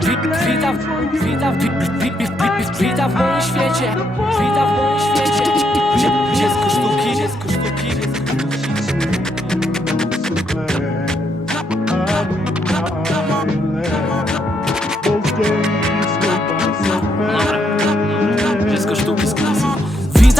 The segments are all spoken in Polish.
Witam, witam, witam w moim świecie. Witam w moim świecie. Dzie- Dziecko sztuki, dziecko sztuki. Dziecko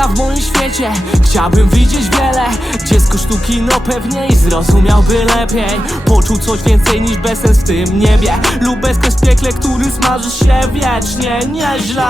Witam w moim świecie, chciałbym widzieć wiele. Dziecko sztuki no pewnie i zrozumiałby lepiej. Poczuł coś więcej niż bezsens w tym niebie. Lub bezkres w piekle, który smaży się wiecznie. Nieźle.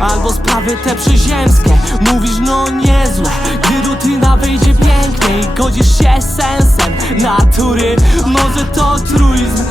Albo sprawy te przyziemskie Mówisz no niezłe. Gdy rutyna wyjdzie pięknie i godzisz się sensem natury. Może to truizm,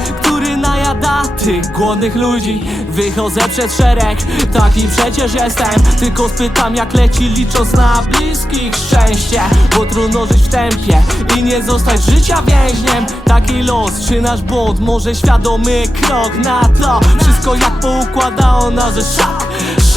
tych głodnych ludzi Wychodzę przed szereg, taki przecież jestem Tylko spytam jak leci licząc na bliskich. Szczęście Bo trudno żyć w tempie i nie zostać życia więźniem. Taki los czy nasz błąd, może świadomy krok na to. Wszystko jak poukładało na że szok,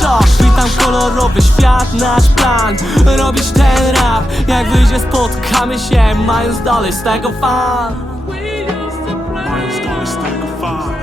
szok. Witam kolorowy świat, nasz plan Robić ten rap, jak wyjdzie spotkamy się Mając dalej z tego fan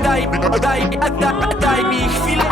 Daj, daj, daj, daj mi chwilę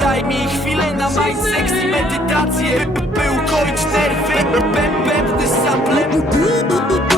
Daj mi chwilę na my sexy medytację Był kończ nerwy Bę- Bębny z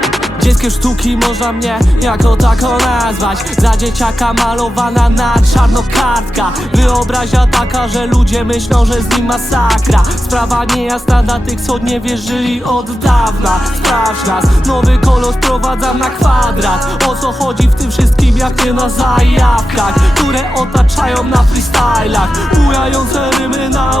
Dzieckie sztuki można mnie jako tako nazwać. Za dzieciaka malowana na czarno kartka. Wyobraźnia taka, że ludzie myślą, że z nim masakra. Sprawa niejasna dla tych, co nie wierzyli od dawna. Sprawdź nas, nowy kolor sprowadzam na kwadrat. O co chodzi w tym wszystkim, jak nie na zajawkach Które otaczają na freestylach Ujające rymy na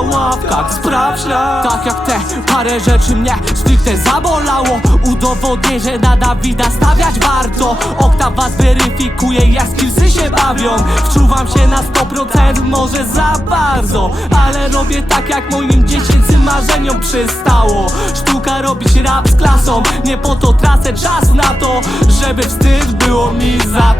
ławkach. Sprawdź Tak jak te parę rzeczy mnie stricte zabolało. Udowodnię, że na Dawida stawiać warto. Oktaw was weryfikuje, jak skillsy się bawią. Wczuwam się na 100%, może za bardzo Ale robię tak, jak moim dziecięcym marzeniom przystało. Sztuka robić rap z klasą Nie po to tracę czas na to Żeby wstyd było mi za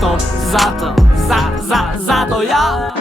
to Za to, za, za, za to ja.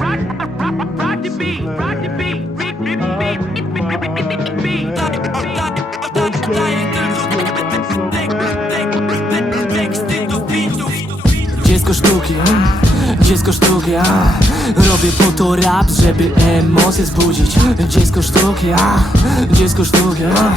Rock. The beat, rock the beat. Beat, beat, beat, beat, beat, beat, beat, Dziecko sztuki, dziecko sztuki, a. Robię po to rap, żeby emocje zbudzić Dziecko sztuki, a. Dziecko sztuki, a.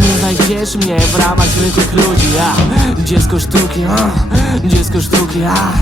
Nie znajdziesz mnie w ramach zwykłych ludzi, a. Dziecko sztuki, a. Dziecko sztuki, a.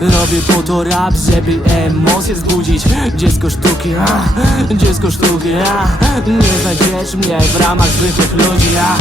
Robię po to rap, żeby emocje zbudzić Dziecko sztuki, a. Dziecko sztuki, a. Nie znajdziesz mnie w ramach zwykłych ludzi, a